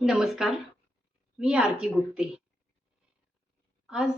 नमस्कार. मी आरती गुप्ते. आज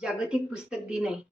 जागतिक पुस्तक दिन आहे.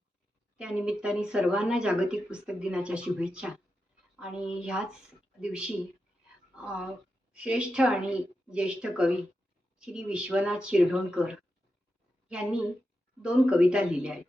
त्यानिमित्ताने सर्वांना जागतिक पुस्तक दिनाच्या शुभेच्छा. आणि ह्याच दिवशी श्रेष्ठ आणि ज्येष्ठ कवी श्री विश्वनाथ शिरढोणकर यांनी दोन कविता लिहिल्या आहेत.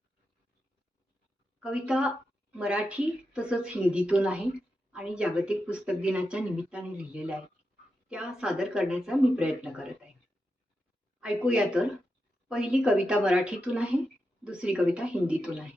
कविता मराठी तसंच हिंदीतून आहे आणि जागतिक पुस्तक दिनाच्या निमित्ताने लिहिलेल्या आहेत. त्या सादर करण्याचा मी प्रयत्न करत आहे. ऐकूया तर. पहिली कविता मराठीतून आहे दुसरी कविता हिंदीतून आहे.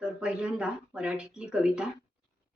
तर पहिल्यांदा मराठीतली कविता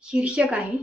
शीर्षक आहे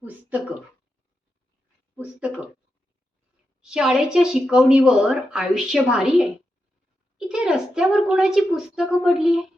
पुस्तकं. पुस्तकं. शाळेच्या शिकवणीवर आयुष्य भारी आहे. इथे रस्त्यावर कोणाची पुस्तकं पडली आहे?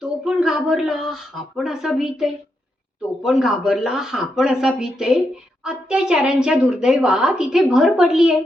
तो पण घाबरला हा पण असा भीत आहे. तो पण घाबरला हा पण असा भीत आहे. अत्याचारांच्या दुर्दैवात इथे भर पडली आहे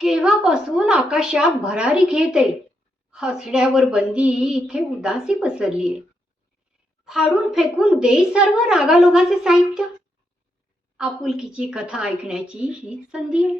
केव्हापासून आकाशात भरारी घेते हसण्यावर बंदी इथे उदासी पसरली आहे फाडून फेकून दे सर्व रागालोगाचे साहित्य. आपुलकीची कथा ऐकण्याची हीच संधी आहे.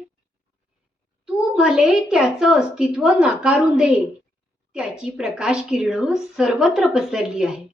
तू भले त्याचं अस्तित्व नाकारून दे त्याची प्रकाश किरण सर्वत्र पसरली आहे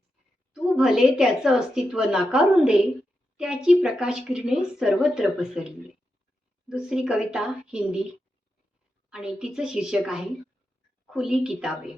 तू भले त्याचं अस्तित्व नाकारून दे त्याची प्रकाश किरणे सर्वत्र पसरली. दुसरी कविता हिंदी आणि तिचं शीर्षक आहे खुली किताबें.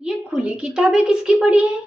ये खुली किताबें किसकी पड़ी है?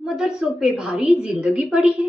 मदरसों पे भारी जिंदगी पड़ी है.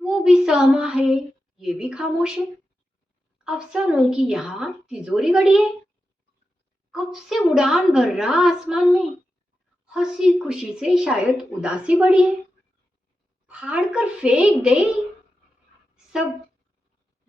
वो भी सहमा है ये भी खामोश है. अफसानों की यहाँ तिजोरी गड़ी है. कब से उड़ान भर रहा आसमान में? हँसी खुशी से शायद उदासी बढ़ी है। फाड़ कर फेंक दे सब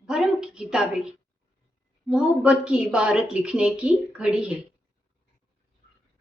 भरम की किताबें। मोहब्बत की इबारत लिखने की घड़ी है।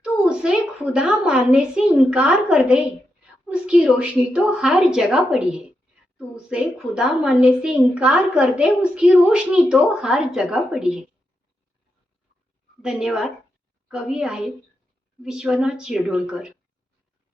तो उसे खुदा मानने से इनकार कर दे। उसकी रोशनी तो हर जगह पड़ी है। तू उसे खुदा मानने से इनकार कर दे। उसकी रोशनी तो हर जगह पड़ी है। धन्यवाद। कवि आहेत विश्वनाथ शिरढोणकर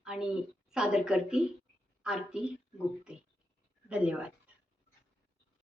आणि सादर करती आरती गुप्ते. धन्यवाद.